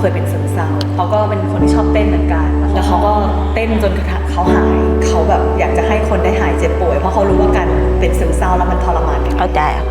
เคยเป็นซึมเศร้าเขาก็เป็นคนที่ชอบเต้นเหมือนกัน แล้วเขาก็เต้นจนกระทั่งเขาหาย เขาแบบอยากจะให้คนได้หายเจ็บป่วย เพราะเขารู้ว่าการเป็นซึมเศร้าแล้วมันทรมานกันเข้าใจค่ะ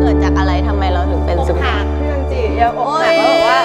เกิดจากอะไรทำไมเราถึงเป็นซึมเศร้าพี่จันจิยามอกหักแล้วบอกว่า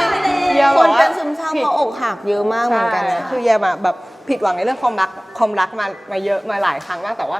อยามคบอนกว่าเป็นซึมเศร้าเพราะอกหักเยอะมากเหมือนกันใช่นะคือยามอะแบบผิดหวังในเรื่องความรักความรักมามาเยอะมาหลายครั้งมากแต่ว่า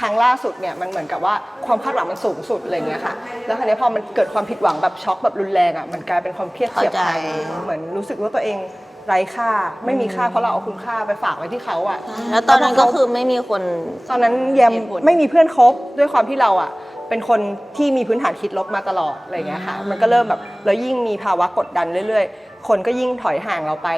ครั้งล่าสุดเนี่ยมันเหมือนกับว่าความคาดหวังมันสูงสุดอะไรเงี้ยค่ะ แล้วคราวนี้พอมันเกิดความผิดหวังแบบช็อกแบบรุนแรงอะมันกลายเป็นความเครียดเสียบพันเข้าใจเหมือนรู้สึกว่าตัวเองไร้ค่าไม่มีค่าเพราะเราเอาคุณค่าไปฝากไว้ที่เขาอะแล้วตอนนั้นก็คือไม่มีคนตอนนั้นแยมเหตุผลไม่มีเพื่อนคบด้วยความที่เราอะเป็นคนที่มีพื้นฐานคิดลบมาตลอดอะไรอย่างเงี้ยค่ะ มันก็เริ่มแบบแล้วยิ่งมีภาวะกดดันเรื่อย ๆ คนก็ยิ่งถอยห่างเราไป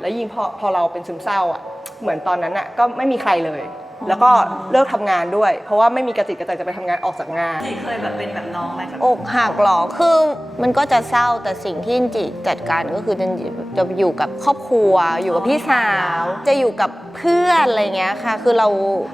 แล้วยิ่งพอพอเราเป็นซึมเศร้าอะเหมือนตอนนั้นอะก็ไม่มีใครเลย แล้วก็เลิกทำงานด้วย เพราะว่าไม่มีกระจิตกระใจจะไปทำงานออกจากงาน จีเคยแบบเป็นแบบน้องไหมแบบอกหักเหรอ คือมันก็จะเศร้าแต่สิ่งที่จินจิจัดการก็คือจินจิจะอยู่กับครอบครัว อยู่กับพี่สาว จะอยู่กับเพื่อนอะไรเงี้ยค่ะ คือเรา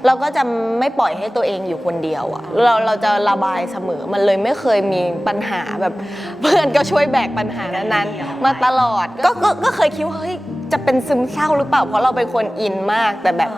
เราก็จะไม่ปล่อยให้ตัวเองอยู่คนเดียวอะเราเราจะระบายเสมอมันเลยไม่เคยมีปัญหาแบบ เพื่อนก็ช่วยแบกปัญหานั้นๆมาตลอดก็ก็ก็เคยคิดว่าเฮ้ยจะเป็นซึมเศร้าหรือเปล่าเพราะเราเป็นคนอินมากแต่แบบ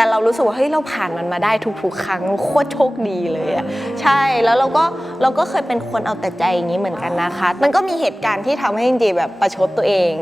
แต่เรารู้สึกว่าเฮ้ยเราผ่านมันมาได้ทุกๆครั้งโคตรโชคดีเลยอะใช่แล้วเราก็เราก็เคยเป็นคนเอาแต่ใจอย่างนี้เหมือนกันนะคะ มันก็มีเหตุการณ์ที่ทำให้จริงๆแบบประชดตัวเอง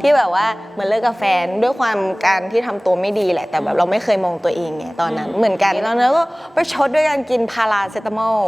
ที่แบบว่าเหมือนเลิกกับแฟนด้วยความการที่ทำตัวไม่ดีแหละ แต่แบบเราไม่เคยมองตัวเองไงตอนนั้นเหมือนกันแล้วเราก็ประชดด้วยการกินพาราเซตามอล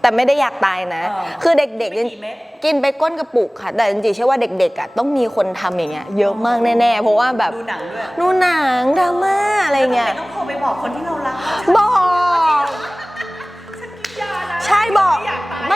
แต่ไม่ได้อยากตายนะคือเด็กๆไม่กี่เม็ด กินไปก้นกระปุกค่ะ แต่จริงๆเชื่อว่าเด็กๆอะต้องมีคนทำอย่างเงี้ยเยอะมากแน่ๆ เพราะว่าแบบดูหนังด้วยดูหนังดราม่าอะไรเงี้ย ทำไมต้องโทรไปบอกคนที่เรารักว่าบอก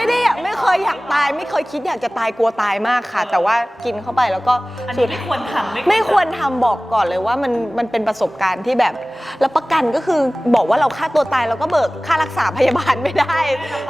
ไม่อยากตายไม่ได้อยากไม่เคยอยากตาย ไม่เคยคิดอยากจะตายกลัวตายมากค่ะ แต่ว่ากินเข้าไปแล้วก็อันสุนี้ด ไม่ควรทำไม่ควรทำบอกก่อนเลยว่ามันมันเป็นประสบการณ์ที่แบบแล้วประกันก็คือบอกว่าเราฆ่าตัวตายเราก็เบิกค่ารักษาพยาบาลไม่ได้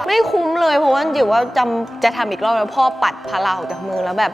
ไม่คุ้มเลยเพราะว่าจริงๆว่าจำจะทำอีกรอบแล้วพ่อปัดพาราออกจากมือแล้วแบบ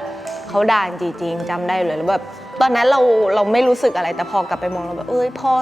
เขาด่าจริงๆจำได้เลยแล้วแบบ ตอนนั้นเราเราไม่รู้สึกอะไรแต่พอกลับไปมองเราแบบเอ้ยพ่อ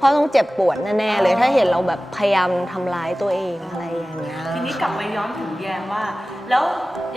พ่อต้องเจ็บปวดแน่ๆเลยถ้าเห็นเราแบบพยายามทำร้ายตัวเองอะไรอย่างเงี้ยทีนี้กลับไปย้อนถึงแยมว่า แล้ว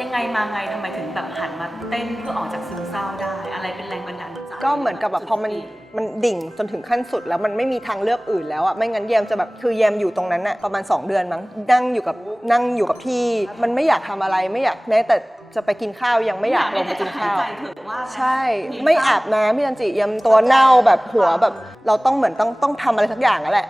ยังไงมาไงทำไมถึงแบบหันมาเต้นเพื่อออกจากซึมเศร้าได้ อะไรเป็นแรงบันดาลใจก็เหมือนกับแบบพอมันมันดิ่งจนถึงขั้นสุดแล้วมันไม่มีทางเลือกอื่นแล้วอะไม่งั้นแยมจะแบบคือแยมอยู่ตรงนั้นอะประมาณ 2 เดือนมั้งนั่งอยู่กับนั่งอยู่กับที่ มันไม่อยากทำอะไรไม่อยากแม้แต่ จะไปกินข้าวยังไม่อยากลงไปกินข้าว ใจเถอะว่าใช่ไม่อาบน้ำพี่จันจิยมตัวเน่าแบบหัวแบบเราต้องเหมือนต้องต้องทำอะไรสักอย่างแล้วแหละ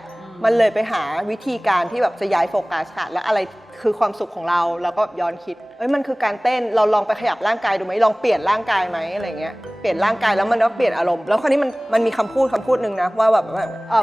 มันเลยไปหาวิธีการที่แบบจะย้ายโฟกัสค่ะและอะไรคือความสุขของเราแล้วก็ย้อนคิด เอ้ยมันคือการเต้นเราลองไปขยับร่างกายดูไหมลองเปลี่ยนร่างกายไหมอะไรเงี้ยเปลี่ยนร่างกายแล้วมันก็เปลี่ยนอารมณ์แล้วคราวนี้มันมันมีคำพูดคำพูดหนึ่งนะว่าแบบ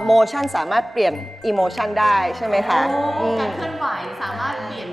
โมชั่นสามารถเปลี่ยนอิโมชันได้ใช่ไหมคะอืม การเคลื่อนไหวสามารถเปลี่ยน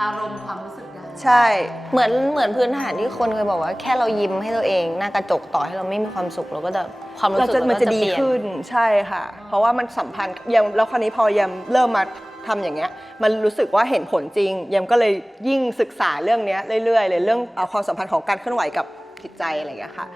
อารมณ์ความรู้สึกได้ ใช่เหมือนเหมือนพื้นฐานที่คนเคยบอกว่าแค่เรายิ้มให้ตัวเองหน้ากระจกต่อให้เราไม่มีความสุขเราก็จะความรู้เราสึกจะเรามันก็จะจะดีเปลี่ยนขึ้นใช่ค่ะ เพราะว่ามันสัมพันธ์ยังแล้วคราวนี้พอยังเริ่มมาทำอย่างเงี้ย มันรู้สึกว่าเห็นผลจริงยังก็เลยยิ่งศึกษาเรื่องเนี้ยเรื่อยๆเลยเรื่องเอาความสัมพันธ์ของการเคลื่อนไหวกับจิตใจอะไรอย่างเงี้ยค่ะ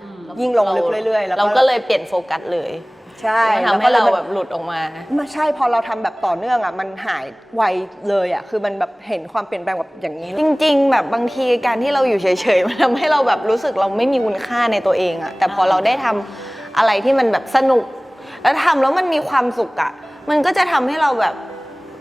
ยิ่งลงลึกเรื่อยๆแล้ว เราก็เลยเปลี่ยนโฟกัสเลย ใช่มันทำให้เราแบบหลุดออกมาไม่ใช่พอเราทำแบบต่อเนื่องอะมันหายไวเลยอะคือมันแบบเห็นความเปลี่ยนแปลงแบบอย่างนี้ จริง ๆ แบบบางทีการที่เราอยู่เฉยๆมันทำให้เราแบบรู้สึกเราไม่มีคุณค่าในตัวเองอะแต่พอเราได้ทำอะไรที่มันแบบสนุก แล้วทำแล้วมันมีความสุขอะมันก็จะทำให้เราแบบ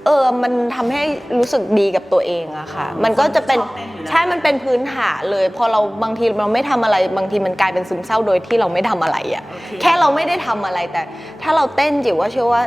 เออมันทำให้รู้สึกดีกับตัวเองอะค่ะ มันก็จะเป็นชอบเต้นอยู่แล้วใช่มันเป็นพื้นฐานเลย พอเราบางทีเราไม่ทำอะไรบางทีมันกลายเป็นซึมเศร้าโดยที่เราไม่ทำอะไรอะโอเคแค่เราไม่ได้ทำอะไรแต่ ถ้าเราเต้นจิ๋วว่าเชื่อว่า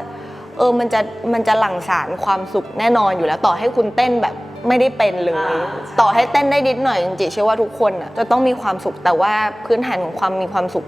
เออมันจะมันจะหลั่งสารความสุขแน่นอนอยู่แล้วต่อให้คุณเต้นแบบไม่ได้เป็นเลย ต่อให้เต้นได้นิดหน่อยจริงๆเชื่อว่าทุกคนอะจะต้องมีความสุขแต่ว่าพื้นฐานของความมีความสุข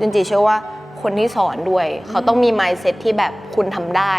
จริงๆเชื่อว่าคนที่สอนด้วย เขาต้องมี mindset ที่แบบคุณทำได้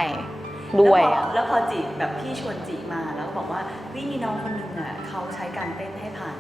ด้วยแล้วพออะแล้วพอจีแบบพี่ชวนจีมาแล้วบอกว่าวิมีน้องคนหนึ่งอะเขาใช้การเต้นให้ผ่าน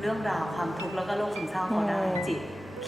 เรื่องราวความทุกข์แล้วก็โรคซึมเศร้าเขาได้อืมจี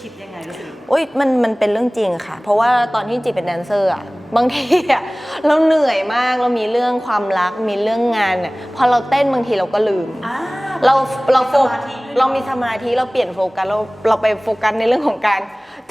คิดยังไงรู้สึกโอ้ยมันมันเป็นเรื่องจริงค่ะ เพราะว่าตอนที่จีเป็นแดนเซอร์อะบางทีอะเราเหนื่อยมากเรามีเรื่องความรักมีเรื่องงานเนี่ยพอเราเต้นบางทีเราก็ลืมอ่าเราเราโฟสมาธิด้วยเรามีสมาธิเราเปลี่ยนโฟกัสเราเราไปโฟกัสในเรื่องของการ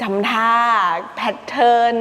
จำท่าแพทเทิร์น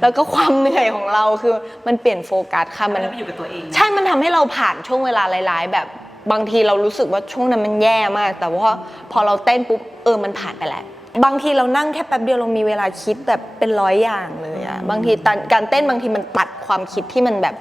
แล้วก็ความเหนื่อยของเราคือมันเปลี่ยนโฟกัสค่ะมันแล้วไปอยู่กับตัวเอง ใช่มันทำให้เราผ่านช่วงเวลาร้าย ๆ แบบบางทีเรารู้สึกว่าช่วงนั้นมันแย่มาก แต่ว่าพอเราเต้นปุ๊บเออมันผ่านไปแล้วบางทีเรานั่งแค่แป๊บเดียวเรามีเวลาคิดแบบเป็นร้อยอย่างเลยอะบางทีตอนการเต้นบางทีมันตัดความคิดที่มันแบบ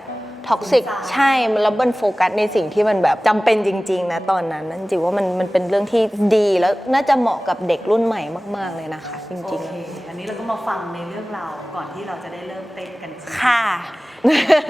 ท็อกซิกฟุ้งซ่านใช่มันแล้วมันโฟกัสในสิ่งที่มันแบบจำเป็นจริง ๆ นะตอนนั้นนั่นจริงว่ามันมันเป็นเรื่องที่ดีแล้วน่าจะเหมาะกับเด็กรุ่นใหม่มาก ๆ เลยนะคะจโอริงเคอันนี้เราก็มาฟังในเรื่องราวก่อนที่เราจะได้เริ่มเต้นกันจริงๆค่ะ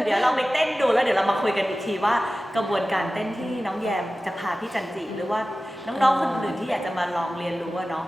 เดี๋ยวเราไปเต้นดูแล้วเดี๋ยวเรามาคุยกันอีกทีว่ากระบวนการเต้นที่น้องแยมจะพาพี่จันจิหรือว่าน้องๆคนอื่นที่อยากจะมาลองเรียนรู้ว่าเนาะ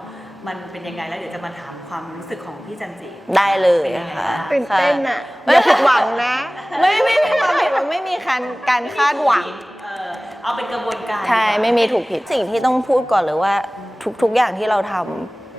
มันเป็นยังไงแล้วเดี๋ยวจะมาถามความรู้สึกของพี่จันจิ ได้เลยเป็นยังไงค่ะ บ้าง ตื่นเต้นค่ะอะอย่าผิดหวังนะ ไม่ไม่มีความผิดหวังไม่มีการการคาดหวัง เออเอาเป็นกระบวนการใช่ไม่มีถูกผิดสิ่งที่ต้องพูดก่อนเลยว่าทุกทุกอย่างที่เราทำ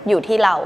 อยู่ที่เรา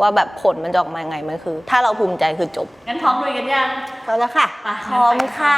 ว่าแบบผลมันจะออกมาไงมันคือ ถ้าเราภูมิใจคือจบงั้นพร้อมลุยกันยังเอาละค่ะ ไปพร้อมค่ะ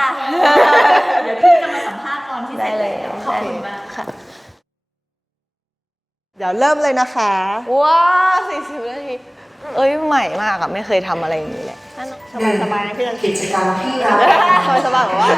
เดี๋ยวพี่จะมาสัมภาษณ์ตอนที่เสได้ร็จเลเลยยขอบคุณมาก ค่ะ เดี๋ยวเริ่มเลยนะคะ ว้าวสี่สิบนาที เอ้ยใหม่มากอะไม่เคยทำอะไรอย่างนี้เลยสบายสบายๆนะพี่นันกิจกรรมที่เราสบายสบายๆแบบว่า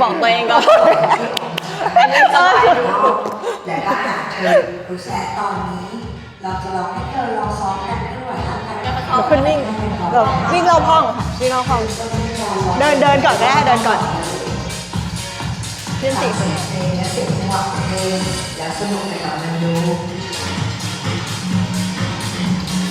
บอกตัวเองก่อนอันนี้ก็และถ้าหากเธอรู้แสตอนนี้ เราจะลองให้เธอลองซ้อมการเคลื่อนไหวร่างกายเดี๋ยวขึ้นวิ่งเราวิ่งเราห้องค่ะวิ่งเราห้อง เดินเดินก่อนก็ได้เดินก่อนขึ้นสี่คนเพลงและเสียงจังหวะของเพลงแล้วสนุกไปกับมันดู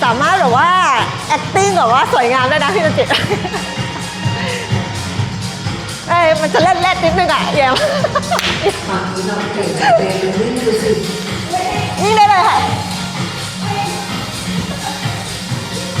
สามารถแบบว่า acting แบบว่าสวยงามได้นะพี่นันจิตเอ้ยมันจะเล่นเล่นๆนิดนึงอะแยมตอนนี้เราเปลี่ยนจางเป็นวิ่งดูสิวิ่งได้เลยค่ะ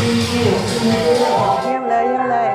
วิ่งเยี่ยมเลยเยี่ยมเลย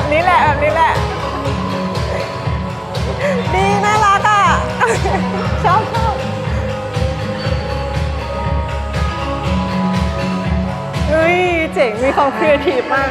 แบบนี้แหละแบบนี้แหละ ดีน่ารักอะ ชอบชอบเฮ้ยเจ๋งมีความครีเอทีฟมาก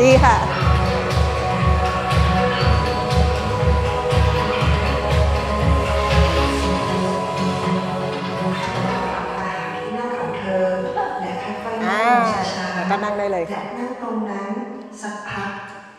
ดีค่ะ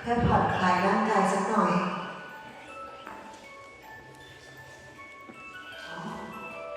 พื่อผ่อนคลายร่างกายสักหน่อย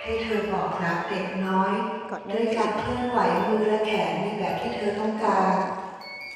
ให้เธอบอกรักเด็กน้อยกดได้ด้วยเลยการเคลื่อนไหวมือและแขนในแบบที่เธอต้องการ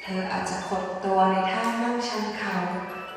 เธออาจจะกดตัวในท่านั่งชันเข่า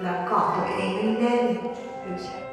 แล้วเกาะตัวเองแน่นๆหรือใช้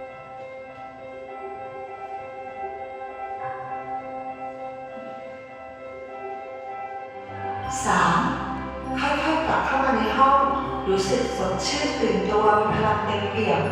รู้สึกสดชื่นตื่นตัวมีพลังเต็มเปี่ยม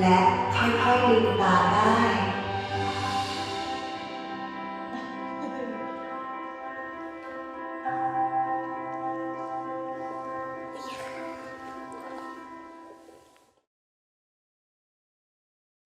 และค่อยๆลืมตาได้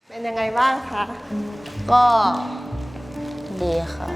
เป็นยังไงบ้างคะ ก็ดีค่ะ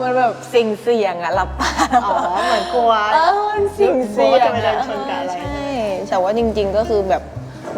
มันแบบสิ่งเสี่ยงอะหลับตาอ๋อ เหมือนกลัวเออมันสิ่งเสี่ยงกลัวว่าจะไปเดินชนกับอะไรใช่ แต่ว่าจริง ๆ ก็คือแบบ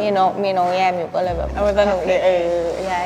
มีน้องมีน้องแยมอยู่ก็เลยแบบเอามันสนุกเลยเออใช่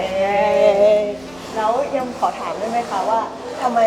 แล้วยังขอถามได้ไหมคะว่าทำไม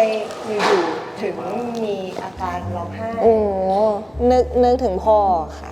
อยู่ๆถึงมีอาการร้องไห้โอ้นึกนึกถึงพ่อค่ะ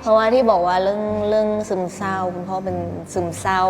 เพราะว่าที่บอกว่าเรื่องเรื่องซึมเศร้าคุณพ่อเป็นซึมเศร้า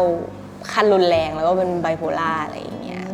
ขั้นรุนแรงแล้วก็เป็นไบโพล่าอะไรอย่างเงี้ย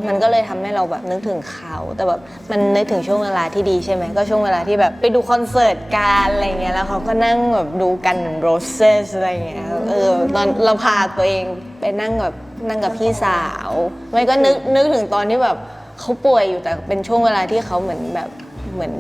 มันก็เลยทำให้เราแบบนึกถึงเขาแต่แบบมันนึกถึงช่วงเวลาที่ดีใช่ไหมก็ช่วงเวลาที่แบบไปดูคอนเสิร์ตกันอะไรเงี้ยแล้วเขาก็นั่งแบบดูกันโรสเซสอะไรเงี้ยเออตอนเราพาตัวเองไปนั่งแบบนั่งกับพี่สาวไม่ก็นึกนึกถึงตอนที่แบบเขาป่วยอยู่แต่เป็นช่วงเวลาที่เขาเหมือนแบบเหมือน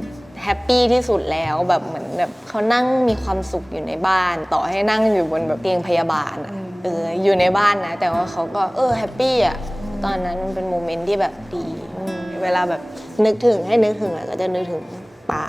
แฮปปี้ที่สุดแล้วแบบเหมือนแบบเขานั่งมีความสุขอยู่ในบ้าน ต่อให้นั่งอยู่บนแบบเตียงพยาบาลอะ เอออยู่ในบ้านนะ แต่ว่าเขาก็เออแฮปปี้อะตอนนั้นมันเป็นโมเมนต์ที่แบบดีอืมเวลาแบบนึกถึงให้นึกถึงอะก็จะนึกถึงป่า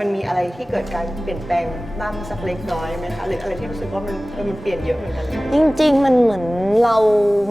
มันมีอะไรที่เกิดการเปลี่ยนแปลงบ้างสักเล็กน้อยไหมคะหรืออะไรที่รู้สึกว่ามันเออมันเปลี่ยนเยอะเหมือนกันเลยจริงๆ มันเหมือนเรา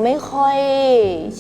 ไม่ค่อย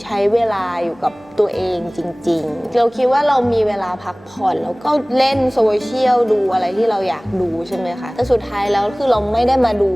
ใช้เวลาอยู่กับตัวเองจริง ๆ เราคิดว่าเรามีเวลาพักผ่อนแล้วก็เล่นโซเชียลดูอะไรที่เราอยากดูใช่ไหมคะ แต่สุดท้ายแล้วคือเราไม่ได้มาดู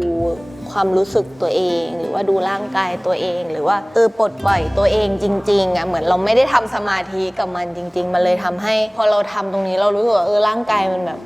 ความรู้สึกตัวเอง หรือว่าดูร่างกายตัวเอง หรือว่าเออปลดปล่อยตัวเองจริงๆอะเหมือนเราไม่ได้ทำสมาธิกับมันจริง ๆ มันเลยทำให้ พอเราทำตรงนี้เรารู้สึกว่าเออร่างกายมันแบบ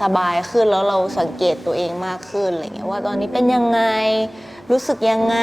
สบายขึ้นแล้วเราสังเกตตัวเองมากขึ้นอะไรเงี้ยว่าตอนนี้เป็นยังไงรู้สึกยังไง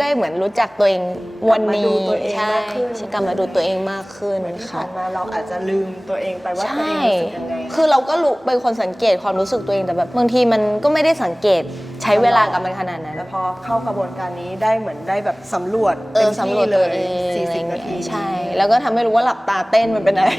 ได้เหมือนรู้จักตัวเองวันนี้กลับมาดูตัวเองใช่มากขึ้นใช่กลับมาดูตัวเองมากขึ้นเหมือนที่ค่ะผ่านมาเราอาจจะลืมตัวเองไปว่าตัวใช่เองรู้สึกยังไงคือเราก็รู้เป็นคนสังเกตความรู้สึกตัวเองแต่แบบบางทีมันก็ไม่ได้สังเกต ใช้เวลากับมันขนาดนั้นแต่พอเข้ากระบวนการนี้ได้เหมือนได้แบบสำรวจเออต็มสำรที่วจเลตัวยเอง40นาทีใช่ แล้วก็ทำให้รู้ว่าหลับตาเต้นมันเป็นอะไร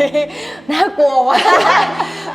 น่ากลัวว่าก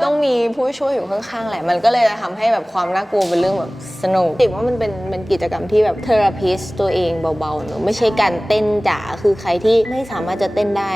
ต้องมีผู้ช่วยอยู่ข้างๆแหละ มันก็เลยทำให้แบบความน่ากลัวเป็นเรื่องแบบสนุกติว่ามันเป็นเป็นกิจกรรมที่แบบเทอราพิสตัวเองเบาๆเนอะไม่ใช่การเต้นจ๋าคือใครที่ไม่สามารถจะเต้นได้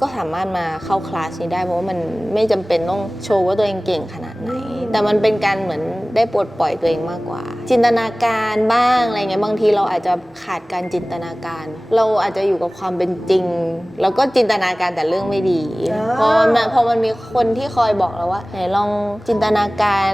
ก็สามารถมาเข้าคลาสนี้ได้เพราะว่ามันไม่จำเป็นต้องโชว์ว่าตัวเองเก่งขนาดไหน แต่มันเป็นการเหมือนได้ปลดปล่อยตัวเองมากกว่า จินตนาการบ้างอะไรเงี้ยบางทีเราอาจจะขาดการจินตนาการ เราอาจจะอยู่กับความเป็นจริง แล้วก็จินตนาการแต่เรื่องไม่ดี อ่าพอมันพอมันมีคนที่คอยบอกเราว่าไหนลองจินตนาการ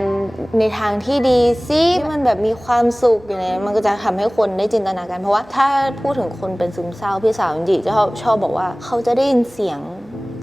ในทางที่ดีซิที่มันแบบมีความสุขอย่างเงี้ยมันก็จะทำให้คนได้จินตนาการ เพราะว่าถ้าพูดถึงคนเป็นซึมเศร้าพี่สาวจิจะชอบชอบบอกว่าเขาจะได้ยินเสียง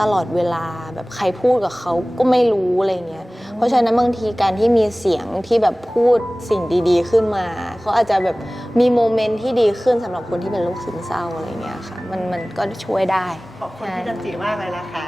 ตลอดเวลาแบบใครพูดกับเขาก็ไม่รู้อะไรเงี้ย เพราะฉะนั้นบางทีการที่มีเสียงที่แบบพูดสิ่งดีๆ ขึ้นมาเขาอาจจะแบบมีโมเมนต์ที่ดีขึ้นสำหรับคนที่เป็นโรคซึมเศร้าอะไรเงี้ยค่ะ มันมันก็ช่วยได้ขอบคุณพี่จันจิมากเลยนะคะ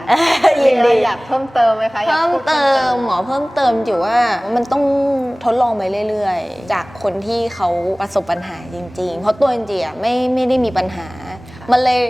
ยินดีมีอะไรอยากเพิ่มเติมไหมคะอยากเพิ่มพูดเติมหมอเพิ่มเติมจิ๋วว่ามันต้องทดลองไปเรื่อยๆ จากคนที่เขาประสบปัญหาจริง ๆ เพราะตัวจริงๆอะไม่ไม่ได้มีปัญหามันเลย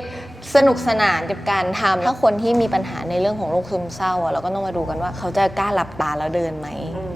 สนุกสนานกับการทำถ้าคนที่มีปัญหาในเรื่องของโรคซึมเศร้าอะเราก็ต้องมาดูกันว่าเขาจะกล้าหลับตาแล้วเดินไหม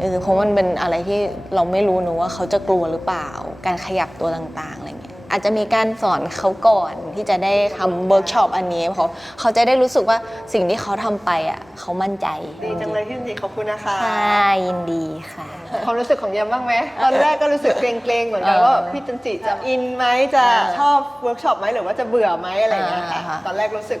เออเพราะมันเป็นอะไรที่เราไม่รู้นะว่าเขาจะกลัวหรือเปล่า การขยับตัวต่างๆอะไรเงี้ย อาจจะมีการสอนเขาก่อนที่จะได้ทำเวิร์กช็อปอันนี้เพราะเขาจะได้รู้สึกว่าสิ่งที่เขาทำไปอะเขามั่นใจดีจังเลยพี่จันจิขอบคุณนะคะค่ะยินดีค่ะ ความรู้สึกของยมบ้างไหมตอนแรกก็รู้สึกเกรงๆเหมือนกันเออว่าแบบพี่จันจิจะอินไหมจะเออชอบเวิร์กช็อปไหมหรือว่าจะเบื่อไหมอะไรอย่างเงี้ยค่ะอ่าค่ะตอนแรกรู้สึก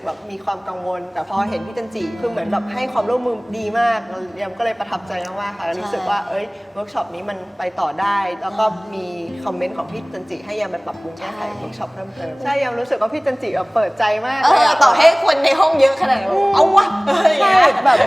แบบมีความกังวล แต่พอเห็นพี่จันจิคือเหมือนแบบให้ความร่วมมือดีมากยมก็เลยประทับใจมากๆค่ะแล้วรู้สึกว่าเอ้ยเวิร์กช็อปนี้มันไปต่อได้ แล้วก็มีคอมเมนต์ของพี่จันจิให้ยมไปปรับปรุงแก้ไขเวิร์กช็อปเพิ่มเติมใช่ยมรู้สึกว่าพี่จันจิแบบเปิดใจมากเอเลยออะต่อให้คนในห้องเยอะขนาดไหนเอาวะอะไรอย่างใช่เงี้ยแบบ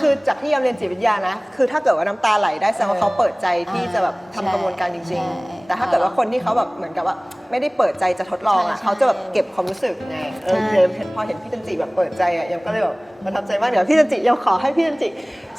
คือจากที่ยามเรียนจิตวิทยานะ คือถ้าเกิดว่าน้ำตาไหลได้แสดงว่าเขาเปิดใจที่จะแบบทำกระบวนการจริงใช่ๆแต่ถ้าเกิดว่าคนที่เขาแบบเหมือนกับว่าไม่ได้เปิดใจจะทดลองอะใช่เขาจะแบบเก็บความรู้สึกไงเออใช่เดี๋ยวพอเห็นพี่จันจิแบบเปิดใจอะยามก็เลยแบบประทับใจมากเดี๋ยวพี่จันจิยามขอให้พี่จันจิ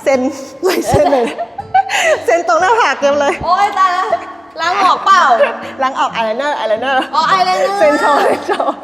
เซ็นลายเซ็นเลยเซ็นตรงหน้าผากเต็มเลย โอ๊ยตายแล้ว ล้างออกเปล่า ล้างออกอายไลเนอร์อายไลเนอร์อ๋อ eyeliner เซ็นโชว์เซ็นโชว์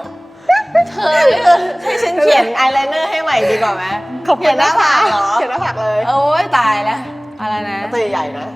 เธอเออให้ฉันเขียนอายไลเนอร์ให้ใหม่ดีกว่าไหมขอบคุเขียณนหน้านะคะผากเหรอเขียนหน้าผากเลยโอ๊ยตายแล้วอะไรนะตัวใหญ่ๆนะ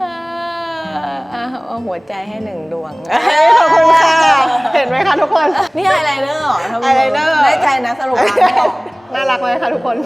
เออเอาเอาหัวใจให้หนึ่งดวงขอบคุณค่ะ เห็นไหมคะทุกคน นี่อายไลเนอร์เหรอทำไมอายไลเนอร์ได้ใจนะสรุปล้างไม่ออกน่ารักไหมคะทุกคน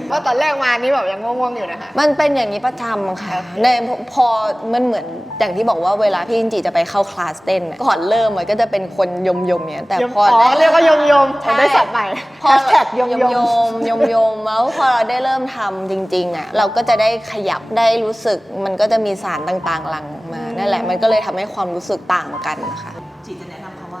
ว่าตอนแรกมานี่แบบยังง่วงๆอยู่นะคะ มันเป็นอย่างนี้ประจำค่ะ ในพอมันเหมือนอย่างที่บอกว่าเวลาพี่จินจิจะไปเข้าคลาสเต้นน่ะก่อนเริ่มมันก็จะเป็นคนยมยมๆเนี่ยแต่ยมพออ๋อได้เรียกว่ายมยมๆใช่ได้สับใหม่พอแฮชแท็กยมยยมมยมยมยมแล้วพอเราได้เริ่มทำจริงๆอะเราก็จะได้ขยับได้รู้สึกมันก็จะมีสารต่างๆหลั่งออกมานั่นแหละมันก็เลยทำให้ความรู้สึกต่างกันนะคะจีจะแนะนำเขาว่า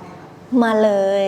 ไงคะมาเลย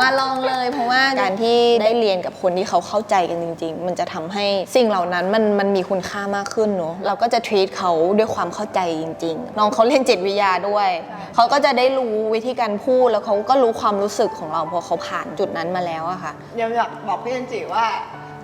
มาลองเลย เพราะว่าการที่ได้เรียนกับคนที่เขาเข้าใจกันจริง ๆ มันจะทำให้สิ่งเหล่านั้นมันมันมีคุณค่ามากขึ้นเนอะเราก็จะ treat เขาด้วยความเข้าใจจริง ๆ น้องเขาเรียนจิตวิทยาด้วย เขาก็จะได้รู้วิธีการพูดแล้วเขาก็รู้ความรู้สึกของเราเพราะเขาผ่านจุดนั้นมาแล้วอะค่ะยมอยากบอกพี่เจนจิว่า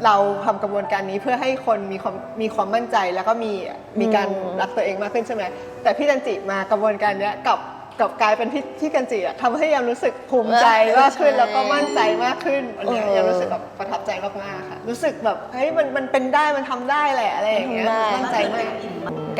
เราทำกระบวนการนี้เพื่อให้คนมีความมีความมั่นใจแล้วก็มีมีการอืมรักตัวเองมากขึ้นใช่ไหมแต่พี่จันจิมากระบวนการเนี้ยกับ กับกลายเป็นพี่พี่จันจิอะทำให้ยามรู้สึกภูมิใจมากขึ้น แล้วก็มั่นใจมากขึ้นอันเนี้ยยามรู้สึกแบบประทับใจมากๆค่ะ รู้สึกแบบเฮ้ยมันมันเป็นได้มันทำได้แหละอะไรอย่างเงี้ยมันทำได้มั่นใจมาก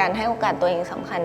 การให้โอกาสตัวเองสำคัญ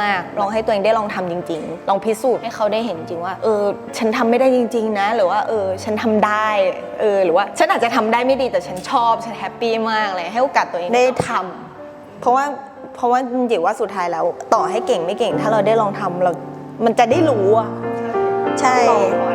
มากๆ ลองให้ตัวเองได้ลองทำจริง ๆ ลองพิสูจน์ให้เขาได้เห็นจริงว่า เออ ฉันทำไม่ได้จริง ๆ นะ หรือว่า เออ ฉันทำได้ เออ หรือว่า ฉันอาจจะทำได้ไม่ดีแต่ฉันชอบ ฉันแฮปปี้มากเลย ให้โอกาสตัวเอง ได้ทำเพราะว่า เพราะว่าจริงๆว่าสุดท้ายแล้ว ต่อให้เก่งไม่เก่ง ถ้าเราได้ลองทำเรา มันจะได้รู้อะใช่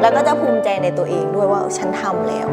แล้วก็จะภูมิใจในตัวเองด้วยว่าฉันทำแล้ว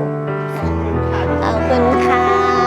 ขอบคุณค่ะ